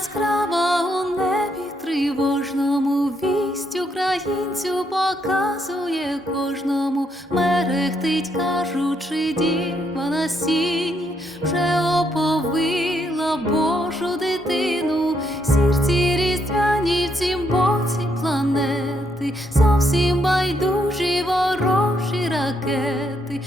яскрава у небі тривожному. Вість українцю показує кожному, мерехтить, кажучи, діва на сіні, вже оповила Божу дитину, сірці різдвяні в цім боці планети, зовсім байдужі ворожі ракети,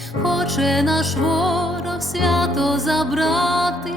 хоче наш ворог свято забрати,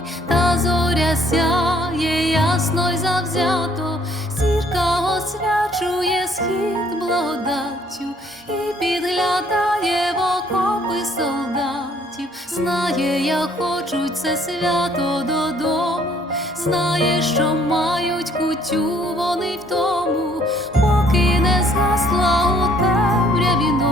сяє ясно й завзято, зірка освячує схід благодаттю і підглядає в окопи солдатів, знає, як хочуть це свято додому, знає, що мають кутю вони в тому,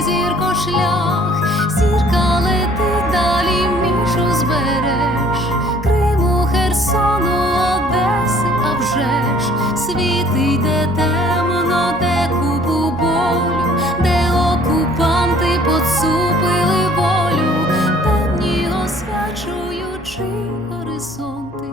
зірко шлях, зірка летить далі мішу збереш, Криму, Херсону, Одеси, а вже ж світ йде темно, де купу болю, де окупанти поцупили волю, темні освячуючи горизонти,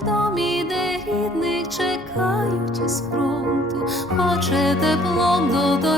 в домі, де рідних чекають із фронту, хоче теплом додому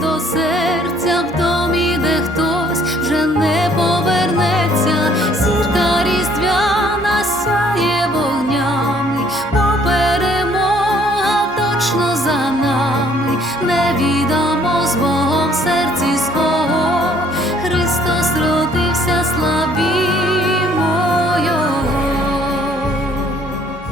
до серця, в том іде хтось вже не повернеться, сірка різдвяна сяє вогнями, бо перемога точно за нами, не віддамо з Бога.